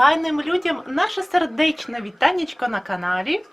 файним людям наше сердечне вітанечко на каналі.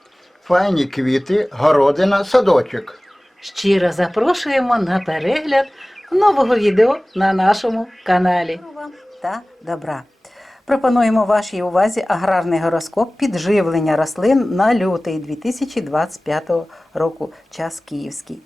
Файні квіти, городина, садочок. Щиро запрошуємо на перегляд нового відео на нашому каналі. та добра. Пропонуємо вашій увазі аграрний гороскоп підживлення рослин на лютий 2025 року, час київський.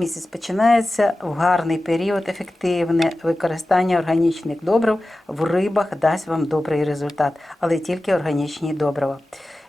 Місяць починається в гарний період, ефективне використання органічних добрив в рибах дасть вам добрий результат, але тільки органічні добрива.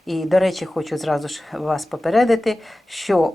І, до речі, хочу зразу ж вас попередити, що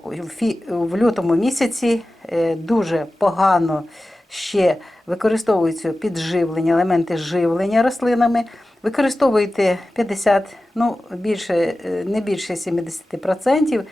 в лютому місяці е, дуже погано ще використовуються підживлення, елементи живлення рослинами. Використовуйте 50, ну більше, е, не більше 70%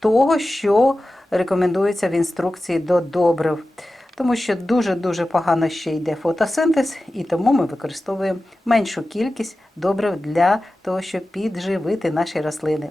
того, що рекомендується в інструкції до добрив. Тому що дуже-дуже погано ще йде фотосинтез, і тому ми використовуємо меншу кількість добрив для того, щоб підживити наші рослини.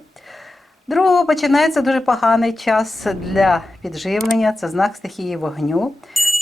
Другого починається дуже поганий час для підживлення. Це знак стихії вогню.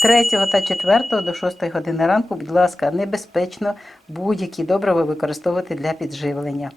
3 та 4 до 6 години ранку, будь ласка, небезпечно будь-які добрива використовувати для підживлення.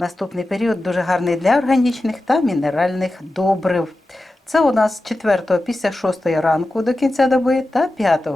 Наступний період дуже гарний для органічних та мінеральних добрив. Це у нас 4 після 6 ранку до кінця доби та 5.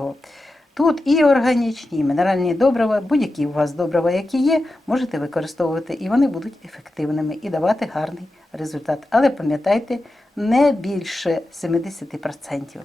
Тут і органічні, і мінеральні добрива, будь-які у вас добрива, які є, можете використовувати, і вони будуть ефективними і давати гарний результат. Але пам'ятайте, не більше 70%.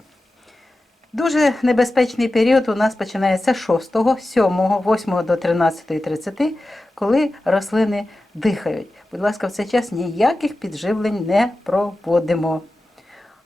Дуже небезпечний період у нас починається 6, 7, 8 до 13.30, коли рослини дихають. Будь ласка, в цей час ніяких підживлень не проводимо.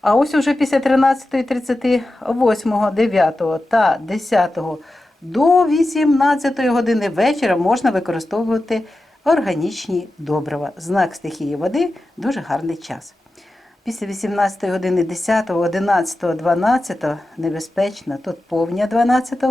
А ось уже після 13.30, 8, 9 та 10 до 18 години вечора можна використовувати органічні добрива. Знак стихії води дуже гарний час. Після 18 години 10, 11, 12 небезпечно, тут повня 12.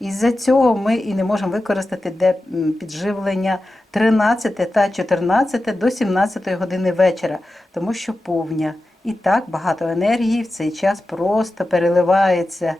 Із-за цього ми і не можемо використати де підживлення 13 та 14 до 17 години вечора, тому що повня. І так багато енергії в цей час просто переливається.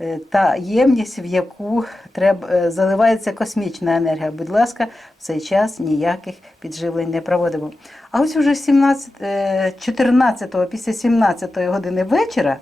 Е, Та ємність, в яку треба, е, заливається космічна енергія. Будь ласка, в цей час ніяких підживлень не проводимо. А ось уже 17, е, 14 після 17 години вечора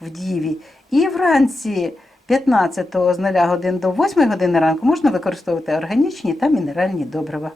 в Діві і вранці 15 з 0 годин до 8 години ранку можна використовувати органічні та мінеральні добрива.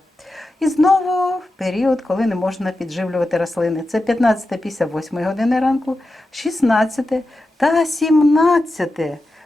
І знову в період, коли не можна підживлювати рослини. Це 15 після 8 години ранку, 16 та 17,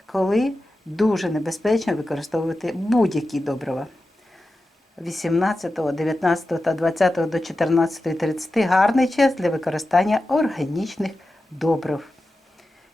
коли дуже небезпечно використовувати будь-які добрива. 18, 19 та 20 до 14.30 гарний час для використання органічних добрив.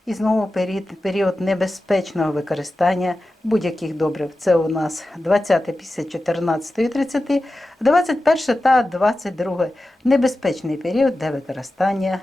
І знову період, період небезпечного використання будь-яких добрив. Це у нас 20 після 14.30, 21 та 22 небезпечний період для використання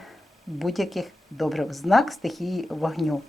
будь-яких добрив. Знак стихії вогню.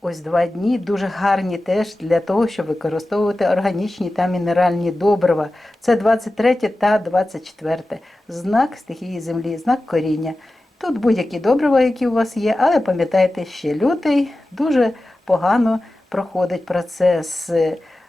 Ось два дні дуже гарні теж для того, щоб використовувати органічні та мінеральні добрива. Це 23 та 24. Знак стихії землі, знак коріння. Тут будь-які добрива, які у вас є, але пам'ятайте, ще лютий дуже погано проходить процес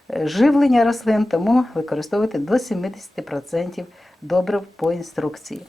живлення рослин, тому використовуйте до 70% добрив по інструкції.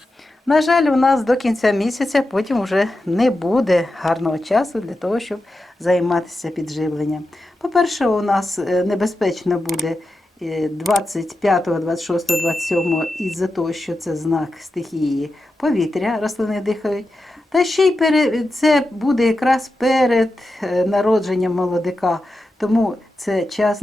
На жаль, у нас до кінця місяця потім вже не буде гарного часу для того, щоб займатися підживленням. По-перше, у нас е, небезпечно буде е, 25, 26, 27 із-за того, що це знак стихії повітря, рослини дихають. Та ще й це буде якраз перед е, народженням молодика, тому це час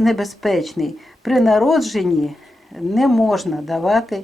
небезпечний. При народженні не можна давати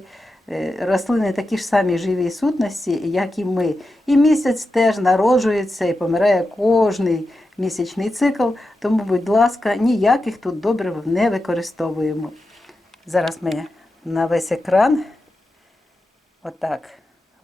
е, рослини такі ж самі живі сутності, як і ми. І місяць теж народжується і помирає кожний місячний цикл, тому, будь ласка, ніяких тут добрив не використовуємо. Зараз ми на весь екран отак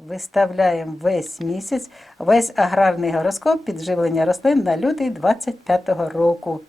виставляємо весь місяць, весь аграрний гороскоп підживлення рослин на лютий 25-го року.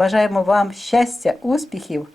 Бажаємо вам щастя, успіхів,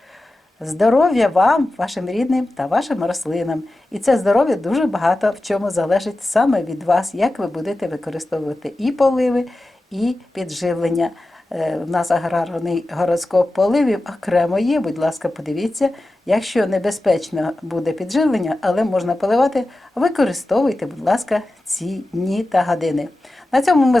здоров'я вам, вашим рідним та вашим рослинам. І це здоров'я дуже багато в чому залежить саме від вас, як ви будете використовувати і поливи, і підживлення. Е, В нас аграрний гороскоп поливів окремо є. Будь ласка, подивіться. Якщо небезпечно буде підживлення, але можна поливати, використовуйте, будь ласка, ці дні та години. На цьому ми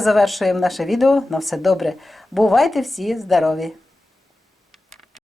завершуємо наше відео. На все добре. Бувайте всі здорові!